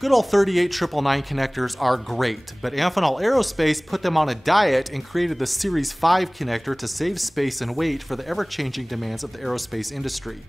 Good old 38999 connectors are great, but Amphenol Aerospace put them on a diet and created the Series 5 connector to save space and weight for the ever-changing demands of the aerospace industry.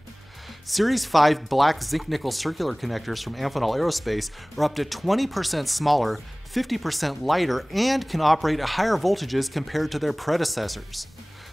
Series 5 black zinc nickel circular connectors from Amphenol Aerospace are up to 20% smaller, 50% lighter, and can operate at higher voltages compared to their predecessors.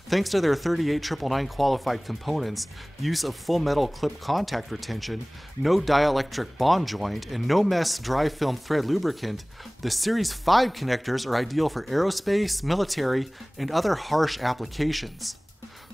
Thanks to their 38999 qualified components, use of full metal clip contact retention, no dielectric bond joint, and no mess dry film thread lubricant, the Series 5 connectors are ideal for aerospace, military, and other harsh applications.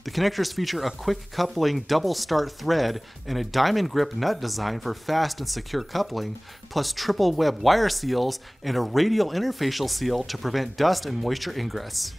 The connectors feature a quick coupling double start thread and a diamond grip nut design for fast and secure coupling, plus triple web wire seals and a radial interfacial seal to prevent dust and moisture ingress.